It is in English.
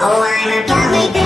Oh, I'm a gummy